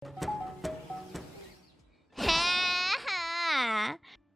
แฮ่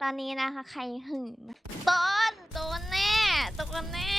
ตอนนี้นะคะใครหื่นต้นโดนแน่โดนแน่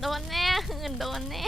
โดนแน่หื่นโดนแน่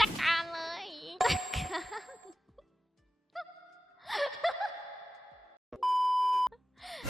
จัดการเลยจัดการ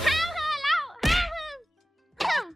ห้ามหื่นแล้วห้ามหื่นหึ่ม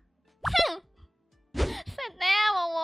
หึ่มเสร็จแน่โมโม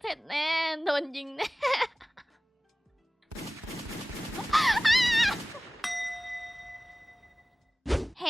เสร็จแน่โดนยิงแน่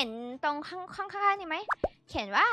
ห็นตรงข้างข้างๆนี่ไหม เขียนว่า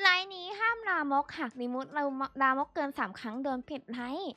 ไลน์นี้ห้ามลามกหากรีมูทเราลามกเกิน 3 ครั้งโดนผิดไลน์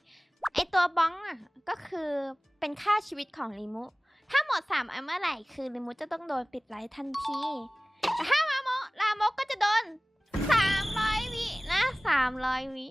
ไอตัวบ้องอะก็คือเป็นค่าชีวิตของรีมูทถ้าหมด 3 อันเมื่อไหร่คือรีมูทจะต้องโดนปิดไลน์ทันทีแต่ถ้าลามกลามกก็จะโดน 300 วินะ300 วิ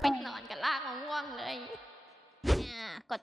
ไปนอนกันลากมะม่วงเลยอ่ากด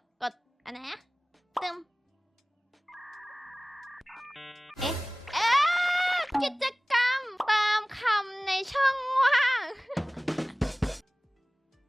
ช่องว่าง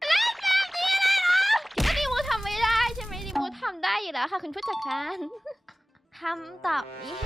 เล่นแบบนี้เลยเหรอคิดว่าดิมูทำไม่ได้ใช่ไหมดิมูทำได้อยู่แล้วค่ะคุณผู้จัดการคำตอบนี้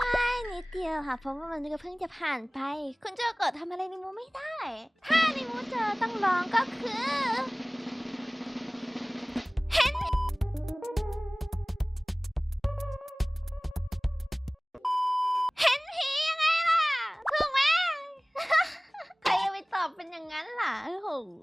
ง่ายนิดเดียวค่ะ เพราะว่ามันก็เพิ่งจะผ่านไป คุณเจอเกิดทำอะไรดิมูไม่ได้ ถ้าดิมูเจอต้องร้องก็คือ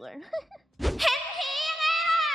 ล่ะโอ้โหเห็นผียังไงล่ะ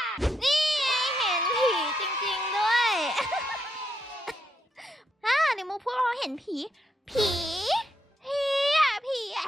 นี่ไงเห็นผีจริงๆด้วยฮ่าเดี๋ยวมูพูดว่าเห็นผี ผี ผีอะผีอะ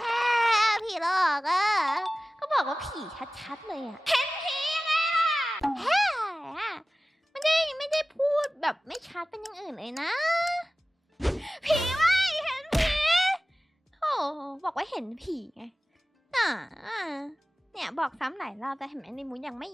ผีหลอกอะก็บอกว่าผีชัดๆเลยอะเห็นผียังไงล่ะแฮ่ไม่ได้ไม่ได้พูดแบบไม่ชัดเป็นอย่างอื่นเลยนะ ผีไม่เห็นผีโอ้บอกว่าเห็นผีไงอ่า เนี่ยบอกซ้ำหลายรอบแต่เห็นไหมในมูยังไม่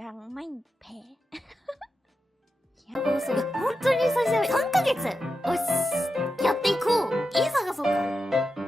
ยังไม่แพ้ 放送本当に最初3ヶ月よしやっていこういい探そうか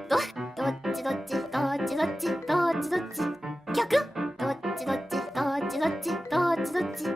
どどっちどっちどっちどっちどっちどっち逆どっちどっちどっちどっちどっちどっちえ逆